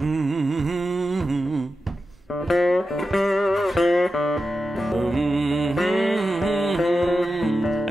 Es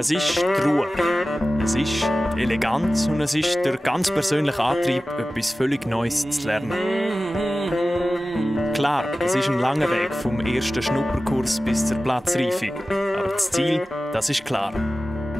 ist die Ruhe, es ist die Eleganz und es ist der ganz persönliche Antrieb, etwas völlig Neues zu lernen. Klar, es ist ein langer Weg vom ersten Schnupperkurs bis zur Platzreife, aber das Ziel, das ist klar.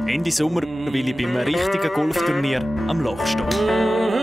Ende Sommer will ich beim richtigen Golfturnier am Loch stehen.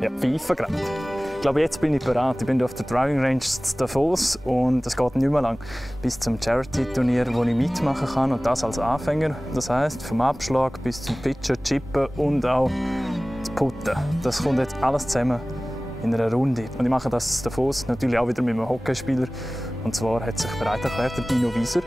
Ja, pfeifen gerade. Ich glaube, jetzt bin ich bereit. Ich bin auf der Driving Range zu Davos und es geht nicht mehr lang bis zum Charity-Turnier, wo ich mitmachen kann und das als Anfänger. Das heißt vom Abschlag bis zum Pitchen, Chippen und auch das Putten. Das kommt jetzt alles zusammen in einer Runde. Und ich mache das zu Davos natürlich auch wieder mit einem Hockeyspieler. Und zwar hat sich bereit erklärt, der Dino Wieser,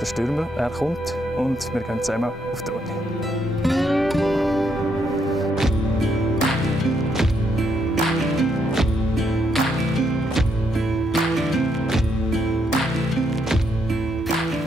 der Stürmer, er kommt und wir gehen zusammen auf die Runde.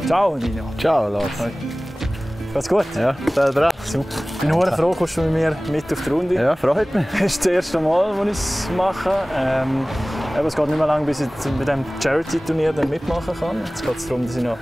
Ciao Dino. Ciao Lars. Geht's gut? Ja, selber auch. Super. Ich bin sehr froh, kommst du mit mir mit auf die Runde. Ja, freut mich. Das ist das erste Mal, wo ich es mache. Ähm, aber es geht nicht mehr lange, bis ich bei diesem Charity-Turnier mitmachen kann. Jetzt geht es darum, dass ich noch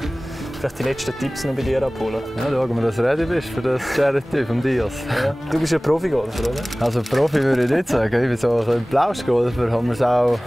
vielleicht die letzten Tipps noch bei dir abhole. Ja, schauen wir, dass du ready bist für das Charity vom Dias. Ja. Du bist ja Profi-Golfer, oder? Also Profi würde ich nicht sagen. Ich bin so ein Plauschgolfer, haben wir es auch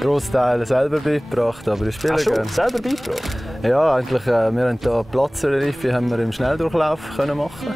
Großteil selber beigebracht, aber ich spiele Ach schon, gerne. selber beigebracht? Ja, eigentlich, äh, wir haben hier Platzerreife haben wir im Schnelldurchlauf können machen.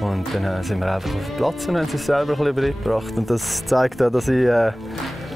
Und dann äh, sind wir einfach auf den Platz und haben es selber ein bisschen beigebracht. Und das zeigt auch, dass ich äh,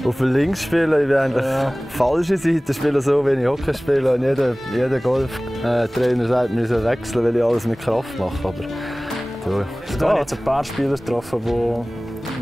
auf der Links spiele. Ich bin eigentlich Ja. falsche Seite, spiele so, wie ich Hockey spiele. Und jeder, jeder Golftrainer sagt ich soll wechseln, weil ich alles mit Kraft mache. Aber so, es Da habe ich geht. jetzt ein paar Spieler getroffen, die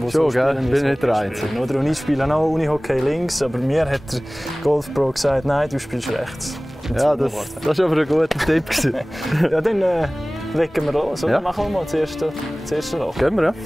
wo Schon, so gell? spielen, Bin sie nicht der Einzige. spielen, Oder? Und ich spiele auch Unihockey links, aber mir hat der Golfpro gesagt, nein, du spielst rechts. Und Ja, das, das war aber ein guter Tipp. Ja, dann äh, legen wir los. Oder? Ja. Machen wir mal das erste, das erste Loch. Gehen wir, ja? Here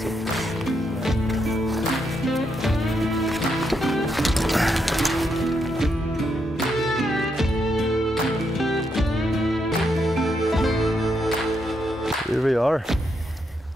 are.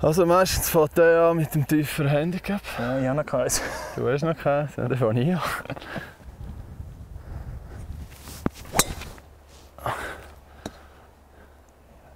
Also meistens fängt der an mit dem tieferen Handicap. Ja, ich habe noch keins. Du hast noch keinen, ja, den fange ich an.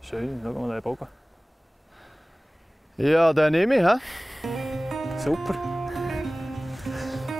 Schön, schau mal den Bogen. Ja, den nehme ich. He? Super.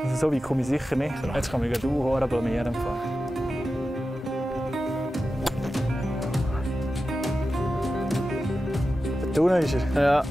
Also so weit komme ich sicher nicht. Jetzt kann ich du Haare blamieren. Da unten ist er. Ja,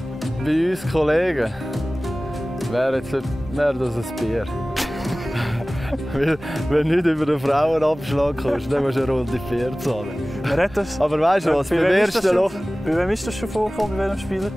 bei uns Kollegen wäre jetzt wäre das ein Bier. Weil, wenn du nicht über den Frauenabschlag kommst, dann musst du eine Runde 4 zahlen. Hat das? Aber weißt du was, Bei beim wem ist das ersten schon- Loch... Bei wem ist das schon vorgekommen? Bei welchem Spieler?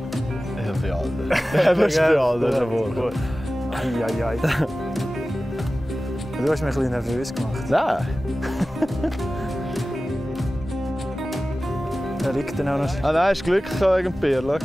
Ja, bei allen. Das ist bei allen schon vorgekommen. Eieiei. Du hast mich ein bisschen nervös gemacht. Nein, Liegt dann auch noch ah, nein, ist Glück wegen Bier.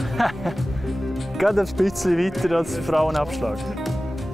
gerade ein bisschen weiter als der Frauenabschlag.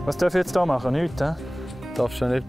Was darf ich jetzt hier machen? Nichts, hä? Darfst du nicht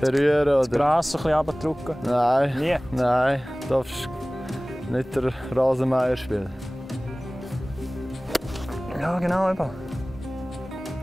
berühren Das oder... Gras so ein bisschen runterdrücken? Nein, Nie. nein, darfst nicht den Rasenmeier spielen. Ja, genau, eben.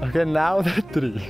Ach, genau dort rein.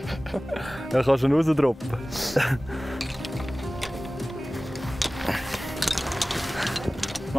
Dann kannst du ihn rausdroppen.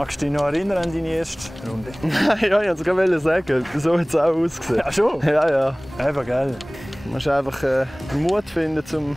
Magst du dich noch erinnern an deine erste Runde? ja, ich wollte es gerade sagen. So hat es auch ausgesehen. Ja, schon. Ja, ja. Eben, gell. Du musst einfach äh, den Mut finden zum,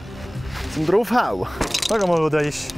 zum draufhauen. Schau mal, wo der ist.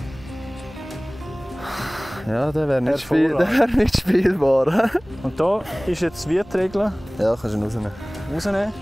Ja, der wäre nicht, spiel der wär nicht spielbar. Und da ist jetzt wie die Regel. ja, kannst du ihn rausnehmen. Rausnehmen.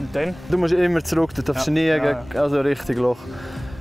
Und dann? Du musst immer zurück, du darfst Ja, nie ja, gegen, also richtig Loch.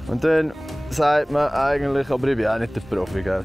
Und dann sagt man eigentlich, aber ich bin auch nicht der Profi, gell?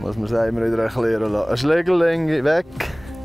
Muss man es immer wieder erklären lassen. Eine Schlägerlänge weg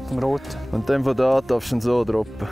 Vom Rot. und dann von da darfst du ihn so droppen.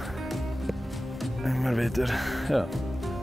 Immer wieder, ja.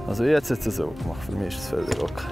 Also ich hätte es jetzt so gemacht, für mich ist es völlig okay.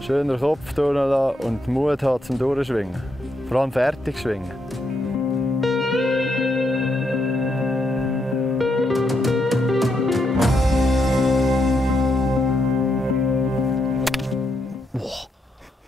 Schöner Kopf tun lassen und Mut haben zum Durchschwingen. Vor allem fertig schwingen.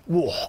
Wow.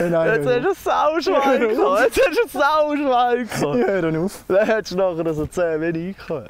Nein, Jetzt hast du ein Sauschwein gehabt. Jetzt hast du ein Sauschwein gehabt. Ja, hör auf. Dann hättest du nachher so 10 wenig eingekommen.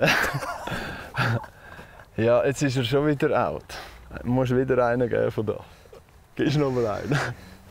ja, jetzt ist er schon wieder out. Du musst wieder einen geben von da. Gibst noch mal einen.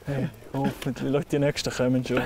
Hey, hoffentlich. Die nächsten kommen schon.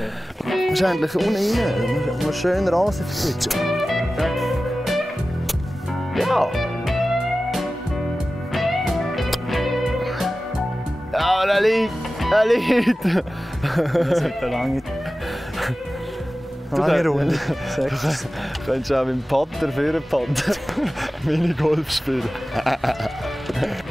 Endlich unten rein. Du musst, schön Rasen verflitzen. Ja. Ja, der liegt. Der liegt. Das wird eine lange, Du lange Runde. Sechs. Du könntest auch mit dem Pater für Pater Minigolf spielen.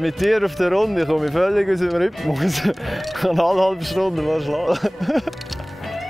Mit dir auf der Runde komme ich völlig aus dem Rhythmus. Ich kann alle halbe Stunde mal schlagen.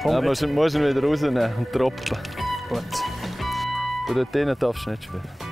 Ja, musst, musst ihn wieder rausnehmen und droppen. Gut. Und dort drinnen darfst du nicht spielen.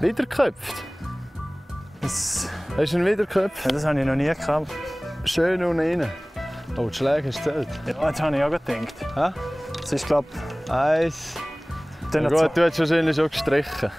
Wieder geköpft. Das, Hast du ihn wieder geköpft? ja, das habe ich noch nie gehabt. Schön unten rein. Oh, die Schläge hast du gezählt. Ja, jetzt habe ich auch gedacht. Hä? Das ist, glaube Eins. ich, Na noch gut, du hättest wahrscheinlich schon gestrichen.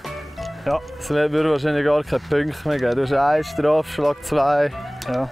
Ja. Es würde wahrscheinlich gar keine Punkte mehr geben. Du hast einen Strafschlag, zwei. Ja.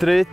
Dritt,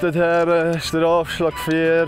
dorthin, Strafschlag, vier.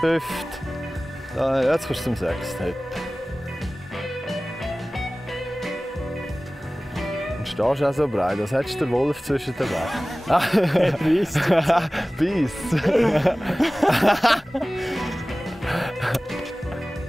Fünft. Ah, jetzt kommst du zum sechsten. Und stehst auch so breit, als hättest du den Wolf zwischen den Beinen. Weiss. Biss.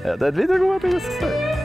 ja, der hat wieder gut ausgesehen.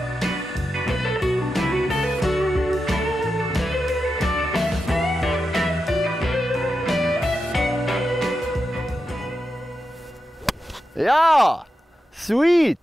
Ja! Sweet!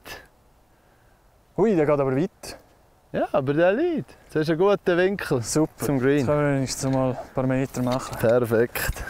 Ui, der geht aber weit. Ja, aber der liegt. Jetzt hast du einen guten Winkel Super. zum Jetzt Green. können wir wenigstens mal ein paar Meter machen. Perfekt.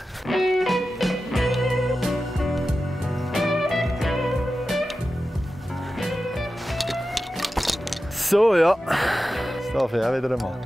So, ja. Das darf ich auch wieder einmal.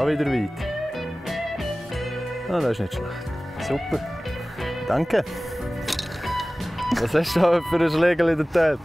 Auch wieder weit. Ah, das ist nicht schlecht. Super. Danke. Was hast du da für einen Schlägel in der Tat?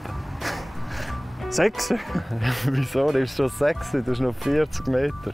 Sechs. Wieso? Du bist schon 6, du hast noch 40 Meter.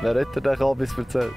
Wer hat dir den Kabis erzählt?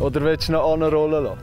Oder willst du noch anrollen lassen?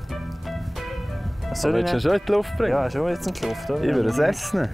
Was soll ich willst du ihn schon in die Luft bringen? Ja, schon jetzt in die Luft, oder? Ich würde es essen.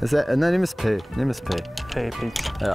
E- äh, Nein, nimm ein P. Nimm ein P. Okay, bitte. Ja.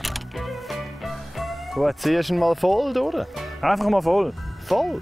Gut. Ziehst du ihn mal voll durch. Einfach mal voll. Voll.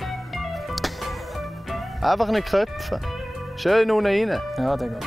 Einfach nicht köpfen. Schön unten rein. Ja, der geht.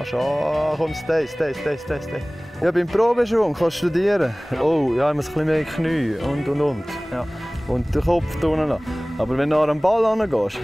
Ah. Ah, komm, stay, stay, stay, stay, stay. Ja, beim Probeschwung kannst du studieren. Oh, ja, ich muss ein bisschen mehr Knie und und und. Ja. Und den Kopf unten lassen. Aber wenn du nach am Ball angehst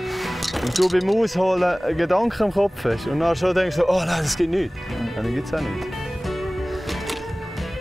und du beim Ausholen einen Gedanken im Kopf hast und dann schon denkst, oh nein, das geht nicht, dann gibt es auch nicht.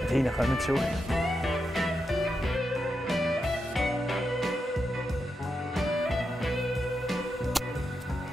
Da hinten kommen sie schon.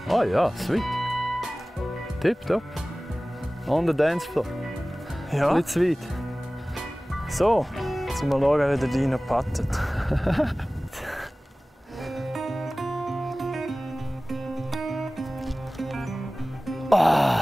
Ah ja, sweet. Tipptopp. On the dance floor. Ja. Nicht zu weit. So, jetzt mal schauen, wie der Dino pattet.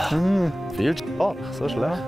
Viel stark, so schlecht.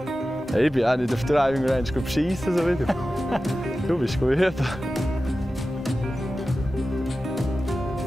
Hey, ich bin auch nicht auf der Driving Range beschissen, so wie du. bist gut. Das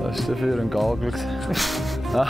war dafür ein Gagel. Ah.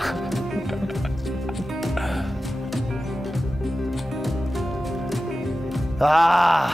ah!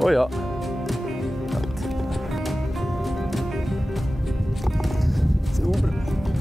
Oh ja.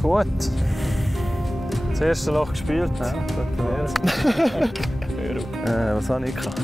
Gut. Das erste Loch gespielt. Ja, äh, was habe ich gehabt?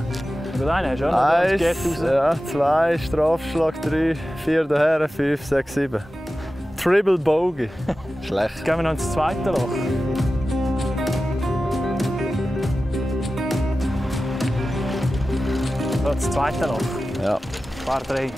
Gut, einen hast du auch noch. Eins, Geht raus. ja, zwei, Strafschlag, drei, vier daher, fünf, sechs, sieben. Triple Bogey. Schlecht. Gehen wir noch ins zweite Loch. So, das zweite Loch. Ja, Paar drei.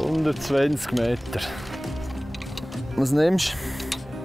120 Meter. Was nimmst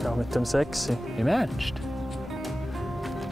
Ja, mit dem Sexy. Im Ernst?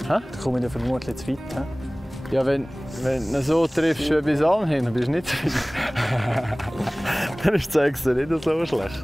Da komme ich dann vermutlich zu weit. He? Ja, wenn, wenn du so triffst wie bis anhin, dann bist du nicht so weit. dann ist Sechste nicht so schlecht.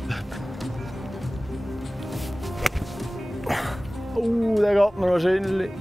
Uh, der geht mir wahrscheinlich.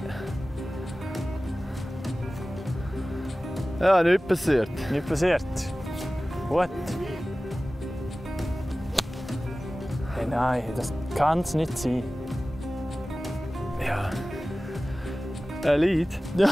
Ja, nichts passiert. Nicht passiert. Gut. Nein, das kann es nicht sein. Ja. Ein Lied?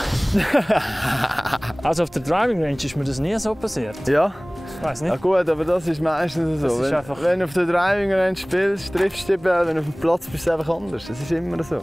Also auf der Driving Range ist mir das nie so passiert. Ja. Ich weiß Ja nicht. gut, aber das ist meistens so. Ist wenn, einfach- wenn du auf der Driving Range spielst, triffst du die Bälle, wenn du auf dem Platz bist, ist es einfach anders. Das ist immer so.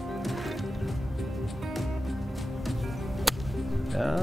Ja.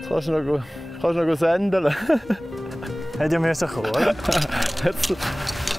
Jetzt kannst du noch, kannst du noch sendeln. Hätte ja müssen kommen, oder? Jetzt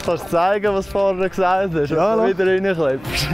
kannst du zeigen, was du vorher gesagt hast, Ja, noch. du wieder reinklebst.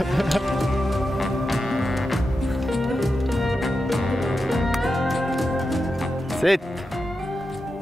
Sit!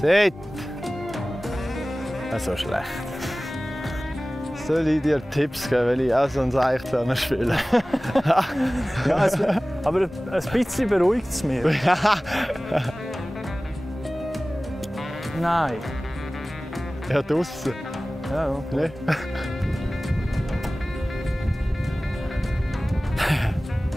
Sit! So schlecht. Soll ich dir Tipps geben, wenn ich auch so ein Seichtfilm spiele? Ja, es, aber ein bisschen beruhigt es mich. Nein. Ja, draussen. Ja, ja. Ne?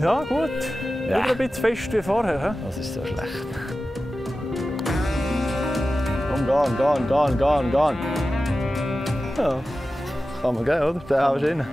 ja gut. Ja. Wieder ein bisschen fest wie vorher. hä? Das ist so schlecht. Komm, gehen, gehen, gehen, gehen, gehen. Ja, kann man gehen, oder? Den haust du rein.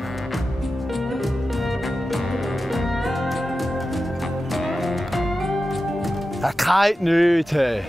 Geht nicht, hey.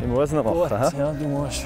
Ich muss noch Gut, machen, hä? ja, du musst.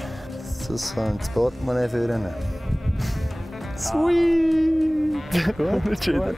Sonst kann ich das Portemonnaie führen. Sweet! Gut, entschieden.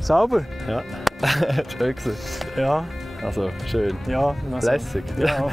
Sauber? Ja, schön gewesen. Ja, Also, schön. ja. Also, Lässig. Ja.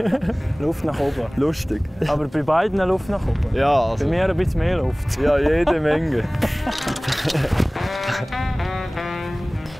Luft nach oben. Lustig. Aber bei beiden Luft nach oben. Ja, Bei also, mir ein bisschen mehr Luft. ja, jede Menge.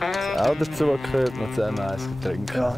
Das auch dazu gehört, noch zusammen eins trinken. Ja.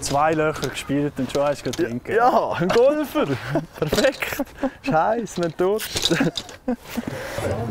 Zwei Löcher gespielt und schon eins getrunken. Ja, ein Golfer! Perfekt! Scheiß, nicht Durst.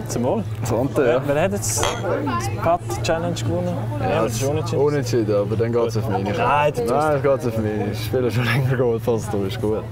Zum Wohl. Sante, Wer, wer hat jetzt das Putt-Challenge gewonnen? Ja, das ist unentschieden. Unentschieden, aber dann geht es auf meine. Nein, tust- Nein, es geht auf meine. Ich spiele schon länger Golf als du, ist gut.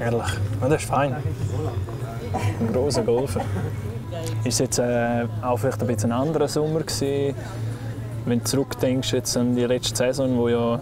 Ehrlich. Ja, das ist fein. Ein grosser Golfer. Ist es jetzt äh, auch vielleicht ein bisschen ein anderer Sommer gewesen, wenn du zurückdenkst jetzt an die letzte Saison, wo ja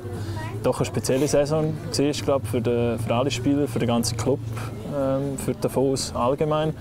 doch eine spezielle Saison war, glaube für, den, für alle Spieler, für den ganzen Club, ähm, für den Davos allgemein.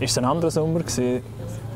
Ist es ein anderer Sommer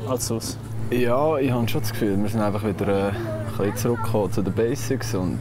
als sonst? Ja, ich habe schon das Gefühl, wir sind einfach wieder äh, ein bisschen zurückgekommen zu den Basics und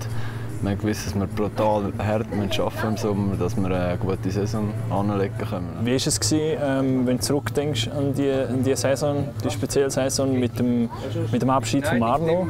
wir haben gewusst, dass wir brutal hart arbeiten müssen im Sommer, dass wir eine gute Saison anlegen können. Wie war es, gewesen, ähm, wenn du zurückdenkst an die, an die Saison, die spezielle Saison mit dem, mit dem Abschied von Marno?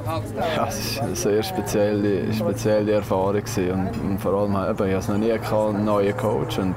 Ja, es war eine sehr spezielle, spezielle Erfahrung gewesen. und, und vor allem eben, ich hatte es noch nie gehabt, einen neuen Coach. Und,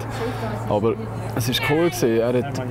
aber es war cool. Gewesen. Er hat,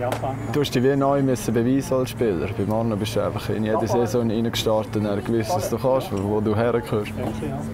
du musst dich wie neu müssen beweisen als Spieler. Bei Marno bist du einfach in jede Saison reingestartet und er gewusst, was du kannst, wo du hergehörst.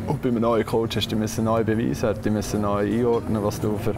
Und bei einem neuen Coach hast du dich neu beweisen, dich müssen neu einordnen, was du für,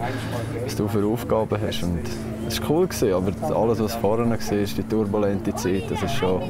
was du für Aufgaben hast. Und es war cool, gewesen, aber alles, was vorne war, die turbulente Zeit, das ist schon,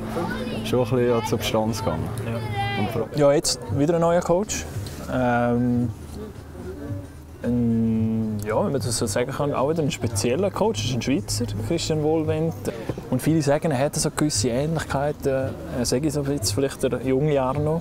schon ein bisschen die Substanz gegangen. Ja, jetzt wieder ein neuer Coach. Ähm, ein, ja, wenn man das so sagen kann, auch wieder ein spezieller Coach, das ist ein Schweizer, Christian Wohlwend. Und viele sagen, er hätte so gewisse Ähnlichkeiten, er sage so jetzt vielleicht der junge Arno.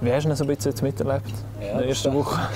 Wie hast du ihn so ein bisschen jetzt miterlebt in der ersten Woche?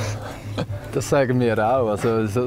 Das sagen wir auch. Also, so,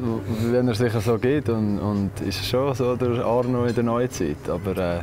wenn er sich so geht und, und ist schon so der Arno in der Neuzeit. Aber äh,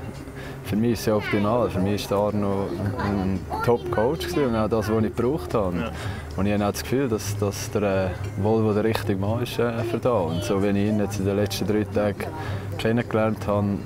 für mich ist es ja optimal. Für mich ist Arno ein Top-Coach und auch das, was ich gebraucht habe. Ja. Und ich habe auch das Gefühl, dass, dass der äh, Volvo der richtige Mann ist äh, für da. Und so wie ich ihn jetzt in den letzten drei Tagen kennengelernt habe,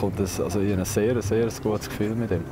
kommt das, also ich habe ein sehr, sehr gutes Gefühl mit ihm.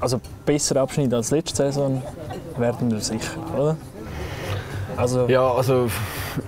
Also besser Abschnitt als letzte Saison werden wir sicher, oder? Also, ja, also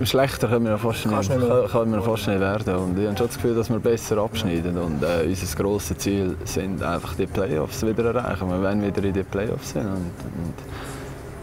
schlechter können wir fast nicht, können wir fast nicht werden. Und ich habe schon das Gefühl, dass wir besser abschneiden. Und äh, unser grosses Ziel sind einfach die Playoffs wieder erreichen. Wir wollen wieder in die Playoffs sein. Und, und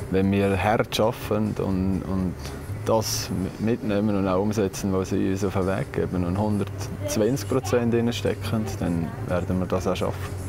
wenn wir hart arbeiten und, und das mitnehmen und auch umsetzen, was sie uns auf den Weg geben und 120 Prozent stecken, dann werden wir das auch schaffen.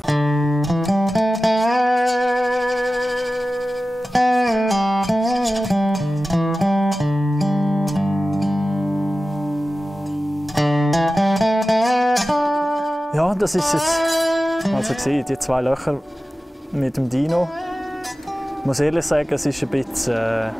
Das ist jetzt, also gesehen, die zwei Löcher mit dem Dino. Ich muss ehrlich sagen, es war ein bisschen äh,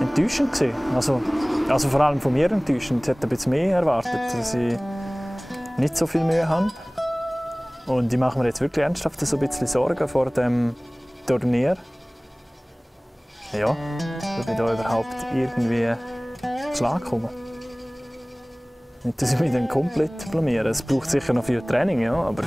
enttäuschend. Also, also vor allem von mir enttäuschend. Ich hätte ein bisschen mehr erwartet, dass ich nicht so viel Mühe habe. Und ich mache mir jetzt wirklich ernsthaft so ein bisschen Sorgen vor dem Turnier. Ja, ob ich da überhaupt irgendwie zu Schlag komme. Nicht, dass ich mich dann komplett blamiere. Es braucht sicher noch viel Training, ja, aber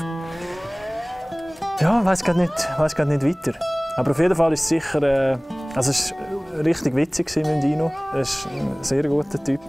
ja, ich weiß gar nicht, weiß nicht weiter. Aber auf jeden Fall ist es sicher, äh, also es war richtig witzig mit Dino. Er ist ein sehr guter Typ.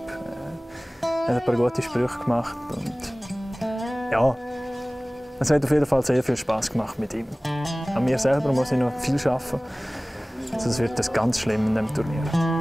Er hat ein paar gute Sprüche gemacht und ja, es hat auf jeden Fall sehr viel Spaß gemacht mit ihm. An mir selber muss ich noch viel arbeiten. Es wird das ganz schlimm in diesem Turnier.